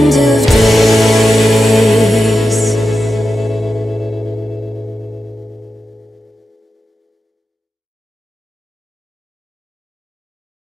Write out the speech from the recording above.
end of day.